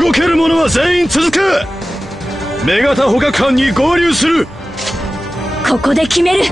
動ける者は全員続く。女型捕獲班に合流する。ここで決める。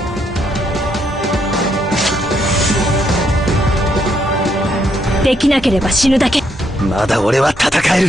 できなければ死ぬだけ。まだ俺は戦え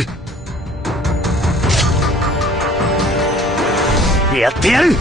る。やってやる。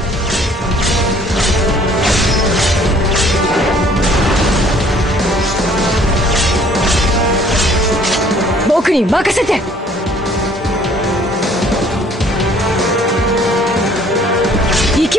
僕に任せて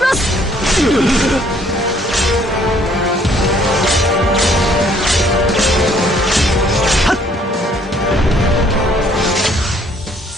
きます。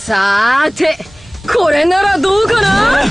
さーてこれならどうかな？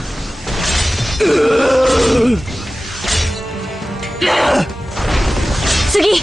次。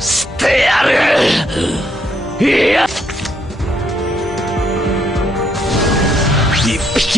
捨てやる。いや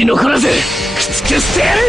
一匹残らず駆逐してやる。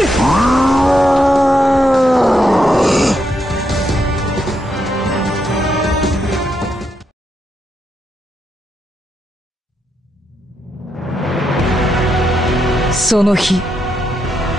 その日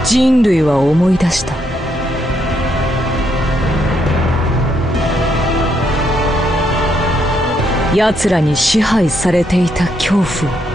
人類は思い出した。奴らに支配されていた恐怖を。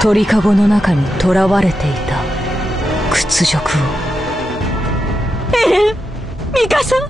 鳥かごの中に囚われていた屈辱を。ええミカサ生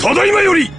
ただいまより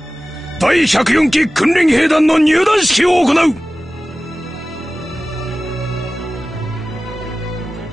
第104期訓練兵団の入団式を行う。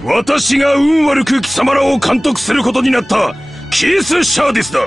私が運悪く貴様らを監督することになったキース・シャーディスだ。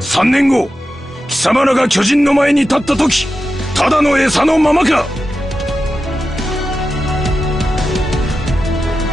3年後貴様らが巨人の前に立った時ただの餌のままか。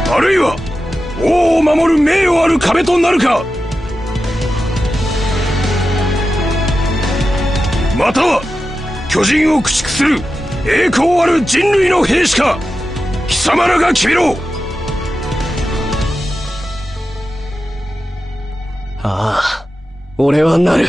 あるいは王を守る名誉ある壁となるか？または巨人を駆逐する栄光ある人類の兵士か？貴様らが決めろ！ああ俺はなる。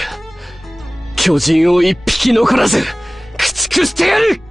巨人を一匹残らず駆逐してやる！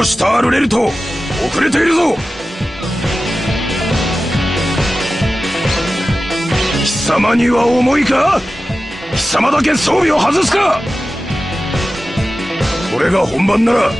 どうしたアルレルト遅れているぞ。貴様には重いか？貴様だけ装備を外すか？これが本番なら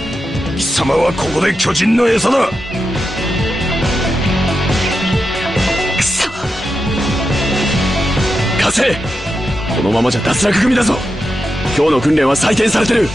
貴様はここで巨人の餌だ。くそ加瀬このままじゃ脱落組だぞ。今日の訓練は採点されてる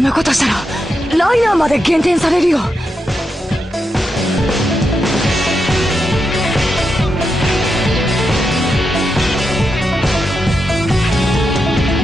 んなことしたらライナーまで減点されるよ。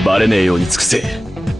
バレねえように尽くせ。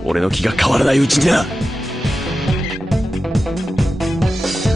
俺の気が変わらないうちにな。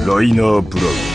ライナー・ブラウン。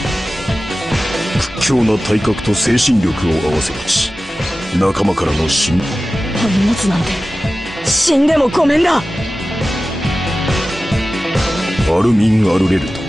屈強な体格と精神力を合わせ持ち仲間からの信お荷物なんて死んでもごめんだアルミン・アルレルト。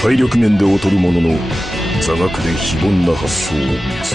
体力面で劣るものの座学で非凡な発想を持つ。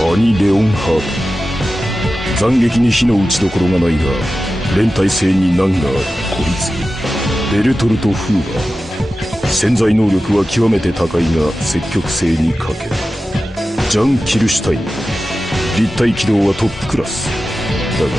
アニ・レオンハート斬撃に火の打ちどころがないが連帯性に難がある孤立。ベルトルト・フーバー。潜在能力は極めて高いが積極性に欠ける。ジャン・キルシュタイン。立体機動はトップクラス。だが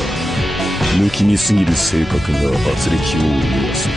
抜きに過ぎる性格が圧力を生みやす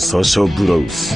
サシャ・ブラウス。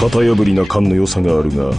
型破りな勘の良さがあるが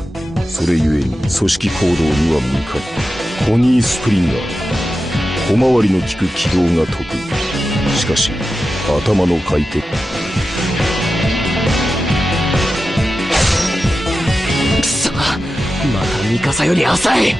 それゆえに組織行動には向かいコニー・スプリンガー。小回りの利く軌道が得意。しかし頭の回転。くそ。またミカサより浅い。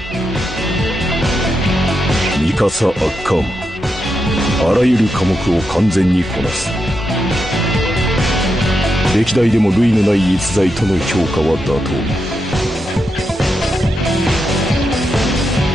ミカサ・アッカーマンあらゆる科目を完全にこなす歴代でも類のない逸材との評価は妥当。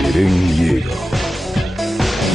エレン・イェーガー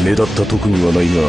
目立った特技はないが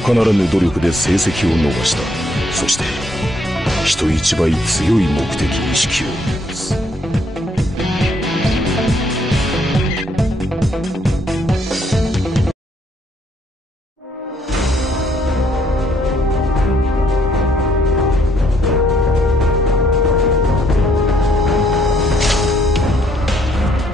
他ならぬ努力で成績を伸ばした。そして人一倍強い目的意識を持つ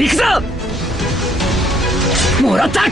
行くぞ！もらった！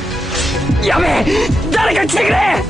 やべえ！誰か来てくれ！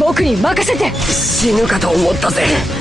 僕に任せて！死ぬかと思ったぜ！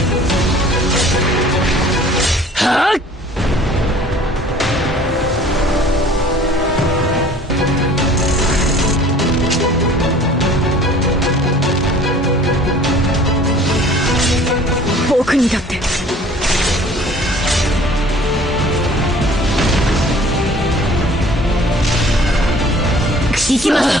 きます。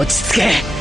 落ち着け。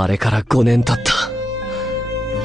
あれから5年経った。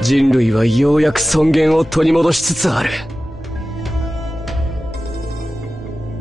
人類はようやく尊厳を取り戻しつつある。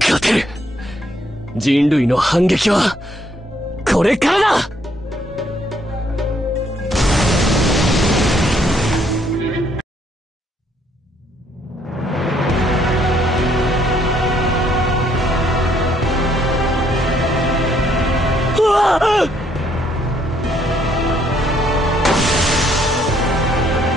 勝てる人類の反撃は、これからだ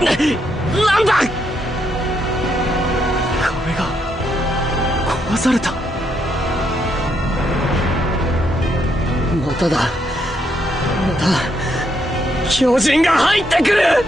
なんだ！壁が壊された。まただ。また巨人が入ってくる！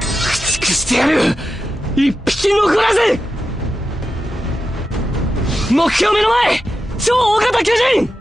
駆逐してやる！一匹残らず！目標目の前！超大型巨人！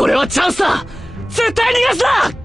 これはチャンスだ！絶対逃がすな！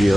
いや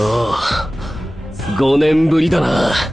5年ぶりだな。